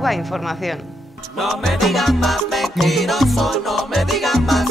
Cuba Información. No me digan más mentiroso, no me digan más.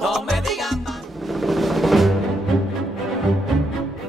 No me digan más.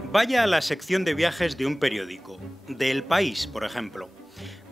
Vaya a la sección de viajes de un periódico, de El País, por ejemplo.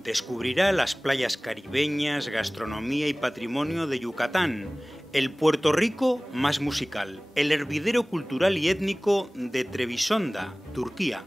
Descubrirá las playas caribeñas, gastronomía y patrimonio de Yucatán, el Puerto Rico más musical, el hervidero cultural y étnico de Trevisonda, Turquía.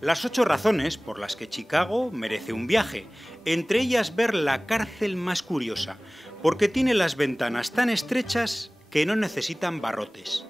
Las ocho razones por las que Chicago merece un viaje, entre ellas ver la cárcel más curiosa, porque tiene las ventanas tan estrechas que no necesitan barrotes.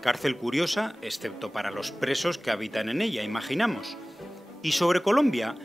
Cárcel curiosa, excepto para los presos que habitan en ella, imaginamos. Y sobre Colombia,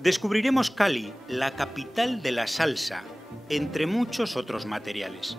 descubriremos Cali, la capital de la salsa, entre muchos otros materiales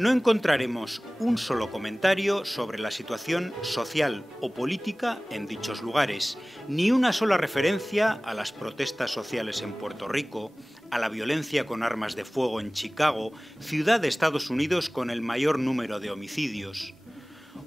no encontraremos un solo comentario sobre la situación social o política en dichos lugares, ni una sola referencia a las protestas sociales en Puerto Rico, a la violencia con armas de fuego en Chicago, ciudad de Estados Unidos con el mayor número de homicidios,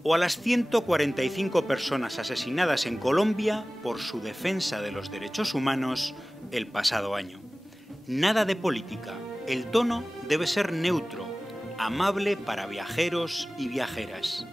o a las 145 personas asesinadas en Colombia por su defensa de los derechos humanos el pasado año. Nada de política, el tono debe ser neutro, amable para viajeros y viajeras.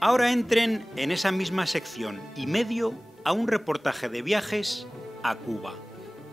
Ahora entren en esa misma sección y medio a un reportaje de viajes a Cuba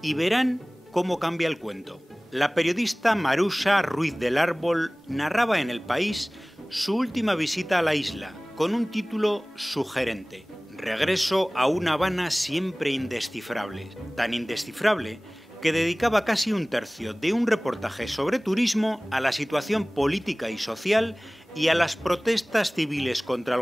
y verán cómo cambia el cuento. La periodista Marusa Ruiz del Árbol narraba en el país su última visita a la isla con un título sugerente. Regreso a una Habana siempre indescifrable. Tan indescifrable que dedicaba casi un tercio de un reportaje sobre turismo a la situación política y social y a las protestas civiles contra el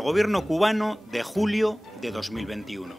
gobierno cubano de julio de 2021.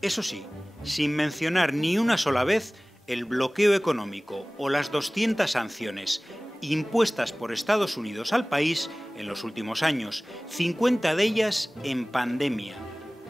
Eso sí, sin mencionar ni una sola vez el bloqueo económico o las 200 sanciones impuestas por Estados Unidos al país en los últimos años, 50 de ellas en pandemia,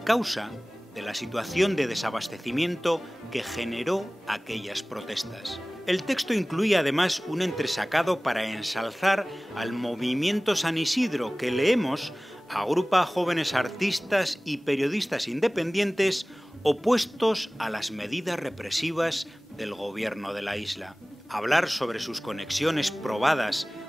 causa de la situación de desabastecimiento que generó aquellas protestas. El texto incluía además un entresacado para ensalzar al movimiento San Isidro que leemos agrupa a jóvenes artistas y periodistas independientes opuestos a las medidas represivas del gobierno de la isla. Hablar sobre sus conexiones probadas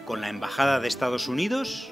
con la Embajada de Estados Unidos,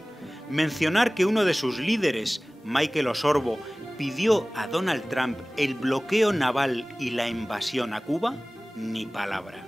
mencionar que uno de sus líderes, Michael Osorbo, pidió a Donald Trump el bloqueo naval y la invasión a Cuba? Ni palabra.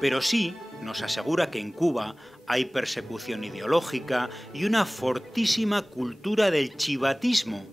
Pero sí nos asegura que en Cuba hay persecución ideológica y una fortísima cultura del chivatismo,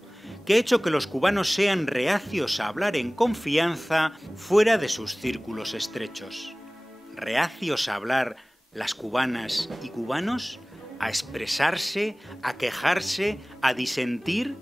que ha hecho que los cubanos sean reacios a hablar en confianza fuera de sus círculos estrechos. Reacios a hablar las cubanas y cubanos, a expresarse, a quejarse, a disentir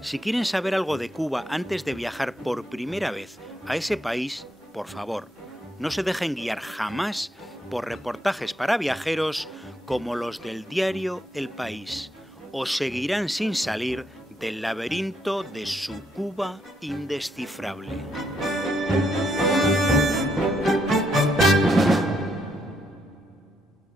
si quieren saber algo de Cuba antes de viajar por primera vez a ese país, por favor, no se dejen guiar jamás por reportajes para viajeros como los del diario El País, o seguirán sin salir del laberinto de su Cuba indescifrable.